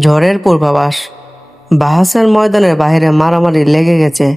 ঝড়ের পূর্বাভাস। বাহাসের ময়দানের বাইরে মারামারি লেগে গেছে।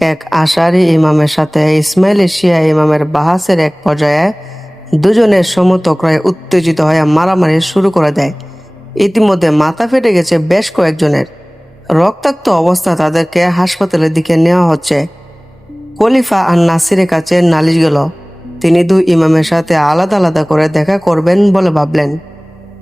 এক আশারি ইমামের সাথে ইসমাইলি শিয়া ইমামের বাহাসের এক পর্যায়ে দুজনের সমতকরায় উত্তেজিত হয়ে মারামারি শুরু করে দেয়। ইতিমধ্যে মাথা ফেটে গেছে বেশ কয়েকজনের। রক্তাক্ত অবস্থা তাদেরকে হাসপাতালের দিকে নেওয়া হচ্ছে। খলিফা আর নাসিরের কাছে নালিশ গেল। তিনি দুই ইমামের সাথে আলাদা আলাদা করে দেখা করবেন বলে ভাবলেন।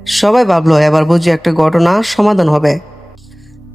সবাই ভাবলো, এবার বুঝি একটা ঘটনা সমাধান হবে।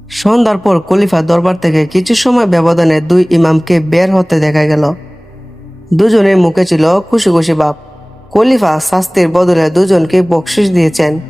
সন্ধ্যার পর খলিফা দরবার থেকে কিছু সময় ব্যবধানে দুই ইমামকে বের হতে দেখা গেল। দুজনের মুখে ছিল খুশি খুশি বাপ খলিফা শাস্তির বদলে দুজনকে বকশিস দিয়েছেন।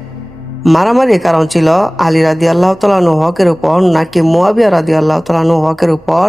মারামারির কারণ ছিল আলী রাদি আল্লাহ তালানু হকের উপর নাকি মোয়াবিয়া রাদি আল্লাহ তালানু হকের উপর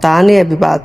তা নিয়ে বিবাদ।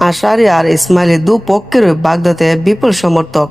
আশারি আর ইসমাইলি দু পক্ষের বাগদাতে বিপুল সমর্থক।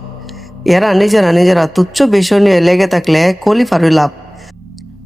এরা নিজেরা নিজেরা তুচ্ছ বিষয় নিয়ে লেগে থাকলে খলিফারই লাভ।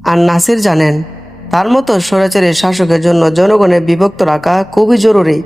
আর নাসির জানেন, তার মতো স্বৈরাচারী শাসকের জন্য জনগণের বিভক্ত রাখা খুবই জরুরি।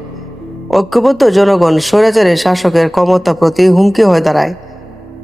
ঐক্যবদ্ধ জনগণ স্বৈরাচারী শাসকের ক্ষমতা প্রতি হুমকি হয়ে দাঁড়ায়।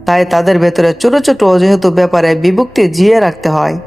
তাই তাদের ভেতরে ছোট ছোট যেহেতু ব্যাপারে বিভক্তি জিয়ে রাখতে হয়।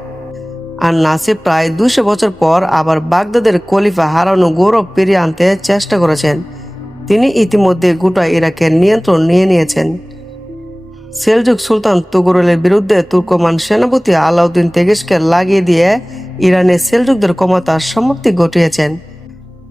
আর নাসির প্রায় দুশো বছর পর আবার বাগদাদের খলিফা হারানো গৌরব ফিরিয়ে আনতে চেষ্টা করেছেন। তিনি ইতিমধ্যে গোটা ইরাকের নিয়ন্ত্রণ নিয়ে নিয়েছেন। সেলজুক সুলতান তুগরলের বিরুদ্ধে তুর্কমান সেনাপতি আলাউদ্দিন তেগিসকে লাগিয়ে দিয়ে ইরানের সেলজুকদের ক্ষমতার সমাপ্তি ঘটিয়েছেন।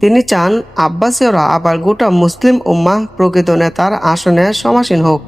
তিনি চান আব্বাসীয়রা আবার গোটা মুসলিম উম্মাহ প্রকৃত নেতার আসনে সমাসীন হোক।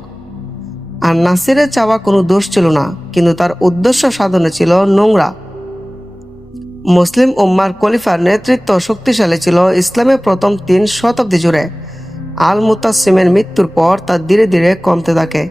আর নাসিরের চাওয়া কোনো দোষ ছিল না, কিন্তু তার উদ্দেশ্য সাধনে ছিল নোংরা। মুসলিম উম্মার খলিফার নেতৃত্ব শক্তিশালী ছিল ইসলামের প্রথম তিন শতাব্দী জুড়ে। আল মুতাসিমের মৃত্যুর পর তা ধীরে ধীরে কমতে থাকে।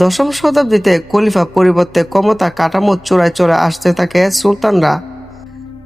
দশম শতাব্দীতে খলিফা পরিবর্তে ক্ষমতা কাঠামো চূড়ায় চলে আসতে থাকে সুলতানরা।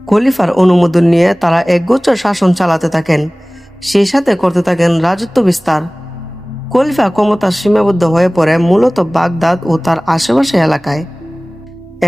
খলিফার অনুমোদন নিয়ে তারা একগুচ্ছ শাসন চালাতে থাকেন, সেই সাথে করতে থাকেন রাজত্ব বিস্তার। খলিফা ক্ষমতা সীমাবদ্ধ হয়ে পড়ে মূলত বাগদাদ ও তার আশেপাশে এলাকায়।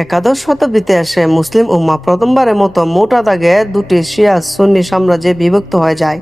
একাদশ শতাব্দীতে এসে মুসলিম উম্মা প্রথমবারের মতো মোটা দাগে দুটি শিয়া সুন্নি সাম্রাজ্যে বিভক্ত হয়ে যায়।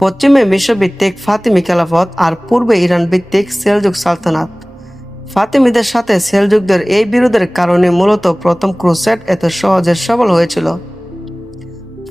পশ্চিমে মিশরভিত্তিক ফাতিমি খেলাফত আর পূর্বে ইরান ভিত্তিক সেলজুক সালতানাত। ফাতিমিদের সাথে সেলজুকদের এই বিরোধের কারণে মূলত প্রথম ক্রুসেড এত সহজে সফল হয়েছিল।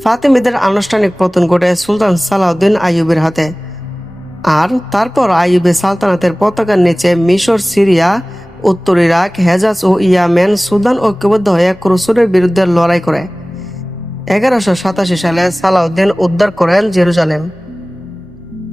ফাতিমিদের আনুষ্ঠানিক পতন ঘটে সুলতান সালাউদ্দিন আইয়ুবের হাতে। আর তারপর আইয়ুবে সালতানাতের পতাকার নিচে মিশর, সিরিয়া, উত্তর ইরাক, হেজাজ ও ইয়ামেন, সুদান ঐক্যবদ্ধ হয়ে ক্রুসুরের বিরুদ্ধে লড়াই করে। এগারোশো সাতাশি সালে সালাউদ্দিন উদ্ধার করেন জেরুজালেম।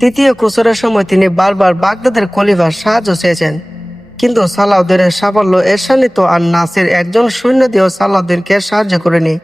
তৃতীয় ক্রুসরের সময় তিনি বারবার বাগদাদের খলিফার সাহায্য চেয়েছেন। কিন্তু সালাউদ্দিনের সাফল্য এরশানিত আর নাসির একজন সৈন্য দিয়েও সালাউদ্দিনকে সাহায্য করেনি।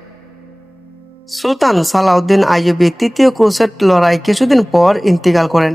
সুলতান সালাউদ্দিন আইয়ুবি তৃতীয় ক্রুসেট লড়াই কিছুদিন পর ইন্তিকাল করেন।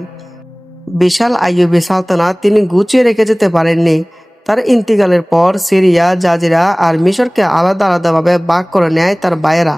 বিশাল আইয়ুবি সালতানা তিনি গুছিয়ে রেখে যেতে পারেননি। তার ইন্তিকালের পর সিরিয়া, জাজিরা আর মিশরকে আলাদা আলাদাভাবে ভাগ করে নেয় তার বায়েরা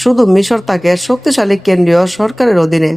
শুধু মিশর তাকে শক্তিশালী কেন্দ্রীয় সরকারের অধীনে।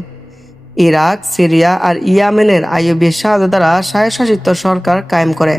ইরাক, সিরিয়া আর ইয়ামেনের আইয়ুবি দ্বারা স্বায়ত্তশাসিত সরকার কায়েম করে,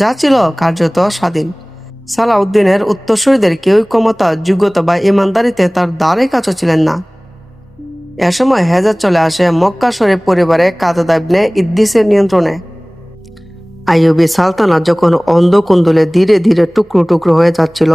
যা ছিল কার্যত স্বাধীন। সালাউদ্দিনের উত্তরসূরিদের কেউই ক্ষমতা, যোগ্যতা বা ইমানদারিতে তার দ্বারে কাছে ছিলেন না। এ সময় হেজাজ চলে আসে মক্কা শরীফ পরিবারে কাতাদাবনে ইদ্দিসের নিয়ন্ত্রণে। আইয়ুবি সালতানা যখন অন্ধকুন্দলে ধীরে ধীরে টুকরো টুকরো হয়ে যাচ্ছিল,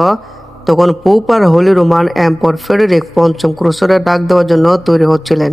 তখন পৌপার হোলি রোমান এম্পর ফেডারিক পঞ্চম ক্রুসরে ডাক দেওয়ার জন্য তৈরি হচ্ছিলেন।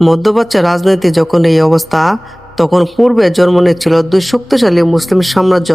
মধ্যপ্রাচ্যের রাজনীতি যখন এই অবস্থা, তখন পূর্বে জন্ম নিচ্ছিল দুই শক্তিশালী মুসলিম সাম্রাজ্য,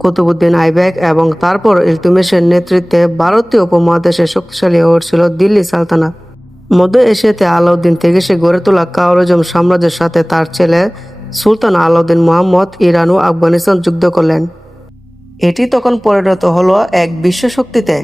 কুতুবুদ্দিন আইবেক এবং তারপর ইলতুমেশের নেতৃত্বে ভারতীয় উপমহাদেশে শক্তিশালী হয়ে উঠছিল দিল্লি সালতানাত। মধ্য এশিয়াতে আলাউদ্দিন থেকে সে গড়ে তোলা কাওরজম সাম্রাজ্যের সাথে তার ছেলে সুলতান আলাউদ্দিন মোহাম্মদ ইরান ও আফগানিস্তান যুদ্ধ করলেন। এটি তখন পরিণত হলো এক বিশ্ব শক্তিতে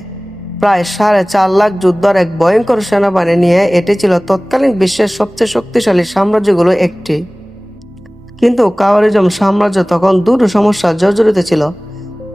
প্রায় সাড়ে চার লাখ যুদ্ধর এক ভয়ঙ্কর সেনাবাহিনী নিয়ে এটি ছিল তৎকালীন বিশ্বের সবচেয়ে শক্তিশালী সাম্রাজ্যগুলো একটি। কিন্তু কাওয়ারিজম সাম্রাজ্য তখন দুটো সমস্যা জর্জরিত ছিল।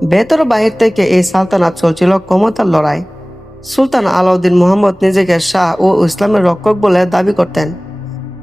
ভেতর বাহির থেকে এই সালতানাত চলছিল ক্ষমতার লড়াই। সুলতান আলাউদ্দিন মোহাম্মদ নিজেকে শাহ ও ইসলামের রক্ষক বলে দাবি করতেন।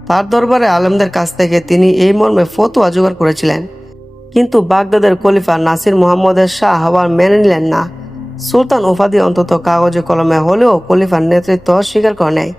তার দরবারে আলমদের কাছ থেকে তিনি এই মর্মে ফতোয়া জোগাড় করেছিলেন। কিন্তু বাগদাদের খলিফা নাসির মোহাম্মদের শাহ হওয়ার মেনে নিলেন না। সুলতান উপাধি অন্তত কাগজে কলমে হলেও খলিফার নেতৃত্ব স্বীকার করে নেয়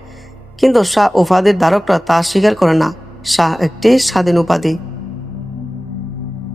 কিন্তু শাহ উপাধির ধারকরা তা স্বীকার করে না। শাহ একটি স্বাধীন উপাধি।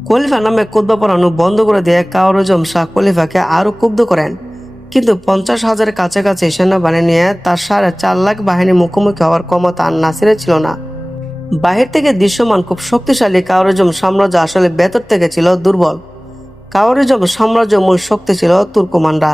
খলিফা নামে কুদ্বা পড়ানো বন্ধ করে দিয়ে কাওরজম শাহ খলিফাকে আরও ক্ষুব্ধ করেন। কিন্তু পঞ্চাশ হাজারের কাছাকাছি সেনাবাহিনী নিয়ে তার সাড়ে চার লাখ বাহিনী মুখোমুখি হওয়ার ক্ষমতা আর নাসিরের ছিল না। বাহির থেকে দৃশ্যমান খুব শক্তিশালী কাওরিজম সাম্রাজ্য আসলে ভেতর থেকে ছিল দুর্বল। কাওরিজম সাম্রাজ্য মূল শক্তি ছিল তুর্কমানরা,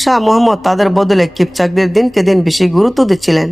শাহ মোহাম্মদ তাদের বদলে কিপচাকদের দিনকে দিন বেশি গুরুত্ব দিচ্ছিলেন।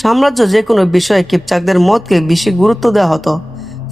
সাম্রাজ্য যে কোনো বিষয়ে কিপচাকদের মতকে বেশি গুরুত্ব দেওয়া হতো,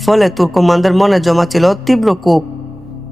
ফলে তুর্কমানদের মনে জমা ছিল তীব্র কূপ।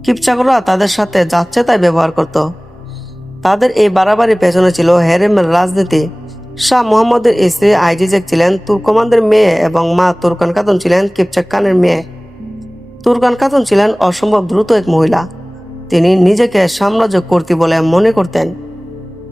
কিপচাকরা তাদের সাথে যাচ্ছে তাই ব্যবহার করত। তাদের এই বাড়াবাড়ি পেছনে ছিল হেরেমের রাজনীতি। শাহ মোহাম্মদের স্ত্রী আইজিজেক ছিলেন তুর্কমানদের মেয়ে এবং মা তুর্কান খাতুন ছিলেন কিপচাক খানের মেয়ে। তুরকান খাতুন ছিলেন অসম্ভব দ্রুত এক মহিলা। তিনি নিজেকে সাম্রাজ্য কর্তী বলে মনে করতেন।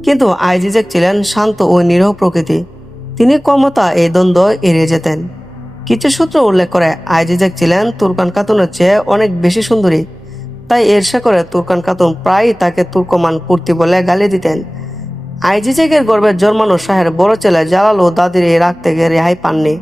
কিন্তু আইজিজেক ছিলেন শান্ত ও নিরহ প্রকৃতি। তিনি ক্ষমতা এই দ্বন্দ্ব এড়িয়ে যেতেন। কিছু সূত্র উল্লেখ করে আইজিজেক ছিলেন তুর্কান খাতুনের চেয়ে অনেক বেশি সুন্দরী। তাই এরশা করে তুর্কান খাতুন প্রায়ই তাকে তুর্কমান পূর্তি বলে গালি দিতেন। আইজিজেকের গর্বে জন্মানো শাহের বড় ছেলে জালাল ও দাদির এই রাগ থেকে রেহাই পাননি।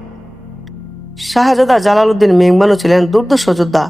শাহজাদা জালালউদ্দিন মেঘবানু ছিলেন দুর্দর্শ যোদ্ধা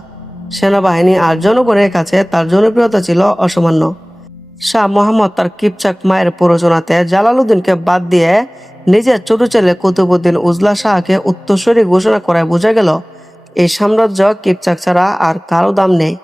সেনাবাহিনী আর জনগণের কাছে তার জনপ্রিয়তা ছিল অসামান্য। শাহ মোহাম্মদ তার কিপচাক মায়ের প্ররোচনাতে জালালউদ্দিনকে বাদ দিয়ে নিজের ছোট ছেলে কুতুবুদ্দিন উজলা শাহকে উত্তরসূরি ঘোষণা করায় বোঝা গেল, এই সাম্রাজ্য কিপচাক ছাড়া আর কারও দাম নেই।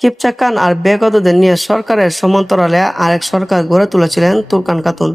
কিপচাক খান আর বেগদদের নিয়ে সরকারের সমান্তরালে আরেক সরকার গড়ে তুলেছিলেন তুর্কান খাতুন।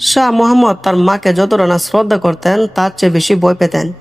শাহ মোহাম্মদ তার মাকে যতটা না শ্রদ্ধা করতেন, তার চেয়ে বেশি ভয় পেতেন।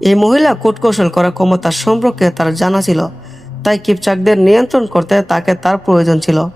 এই মহিলা কূটকৌশল করার ক্ষমতা সম্পর্কে তার জানা ছিল, তাই কিপচাকদের নিয়ন্ত্রণ করতে তাকে তার প্রয়োজন ছিল।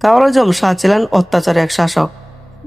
কাওয়ারজম শাহ ছিলেন অত্যাচারী এক শাসক।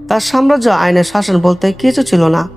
তার সাম্রাজ্য আইনের শাসন বলতে কিছু ছিল না।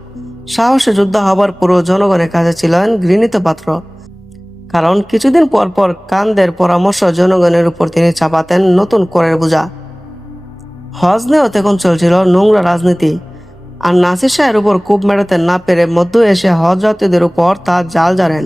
সাহসে যুদ্ধ হবার পুরো জনগণের কাছে ছিলেন ঘৃণিত পাত্র। কারণ কিছুদিন পর পর কানদের পরামর্শ জনগণের উপর তিনি চাপাতেন নতুন করের বোঝা। হজ তখন চলছিল নোংরা রাজনীতি। আর নাসির শাহের উপর কূপ মেটাতে না পেরে মধ্য এসে হজ যাত্রীদের উপর তার জাল জারেন।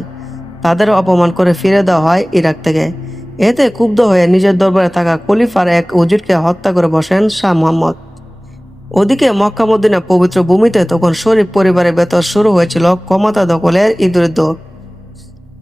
তাদের অপমান করে ফিরে দেওয়া হয় ইরাক থেকে। এতে ক্ষুব্ধ হয়ে নিজের দরবারে থাকা খলিফার এক উজিরকে হত্যা করে বসেন শাহ মোহাম্মদ। ওদিকে মক্কা মদিনা পবিত্র ভূমিতে তখন শরীফ পরিবারের ভেতর শুরু হয়েছিল ক্ষমতা দখলের ইঁদুরের দৌড়।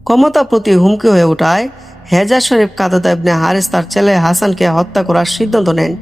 ক্ষমতা প্রতি হুমকি হয়ে ওঠায় হেজার শরীফ ইবনে হারিস তার ছেলে হাসানকে হত্যা করার সিদ্ধান্ত নেন।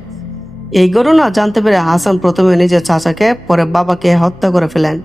এই ঘটনা জানতে পেরে হাসান প্রথমে নিজের চাচাকে, পরে বাবাকে হত্যা করে ফেলেন।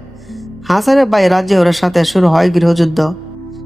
হাসানের ভাই রাজ্যের সাথে শুরু হয় গৃহযুদ্ধ।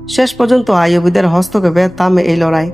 শেষ পর্যন্ত আইয়ুবিদের হস্তক্ষেপে থামে এই লড়াই।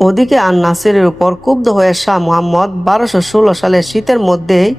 ওদিকে আর নাসিরের উপর ক্ষুব্ধ হয়ে শাহ মোহাম্মদ বারোশো ষোলো সালে শীতের মধ্যেই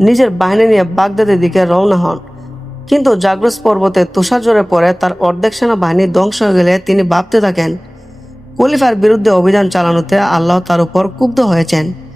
নিজের বাহিনী নিয়ে বাগদাদের দিকে রওনা হন। কিন্তু জাগ্রস পর্বতে তুষার জোরে তার অর্ধেক সেনাবাহিনী ধ্বংস হয়ে গেলে তিনি ভাবতে থাকেন, খলিফার বিরুদ্ধে অভিযান চালানোতে আল্লাহ তার উপর ক্ষুব্ধ হয়েছেন।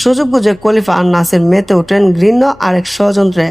সুযোগ বুঝে খলিফা আর নাসির মেতে ওঠেন ঘৃণ্য আরেক ষড়যন্ত্রে।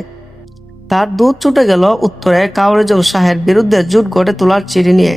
তার দুধ ছুটে গেল উত্তরে কাউরেজম শাহের বিরুদ্ধে জুট গড়ে তোলার চিঠি নিয়ে।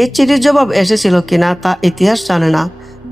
এই চিঠির জবাব এসেছিল কিনা তা ইতিহাস জানে না।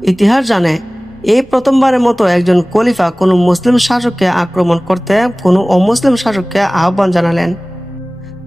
ইতিহাস জানে, এই প্রথমবারের মতো একজন খলিফা কোনো মুসলিম শাসককে আক্রমণ করতে কোনো অমুসলিম শাসককে আহ্বান জানালেন।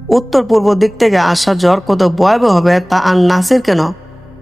উত্তর পূর্ব দিক থেকে আসা জ্বর কত ভয়াবহ হবে তা আর নাসির কেন?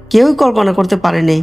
কেউই কল্পনা করতে পারেনি।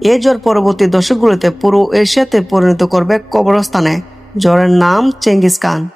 এই জ্বর পরবর্তী দশকগুলোতে পুরো এশিয়াতে পরিণত করবে কবরস্থানে। জ্বরের নাম চেঙ্গিস খান।